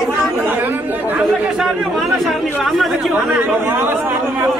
हाम्रो के सार्ने हो उहाँलाई सार्ने हो हाम्रो त के भनौँ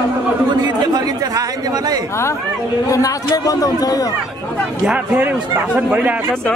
कुन गीतले फर्किन्छ थाहा छैन मलाई। यो नाचले बन्द हुन्छ यो। यहाँ फेरि उस भाषण भइरहेको छ नि त।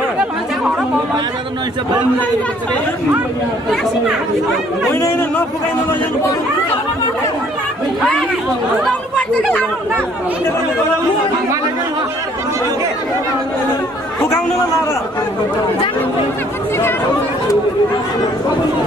होइन होइन नफुकाइन नजानु लाएर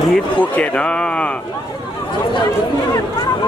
गीत पुगेन।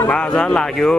बाजा लाग्यो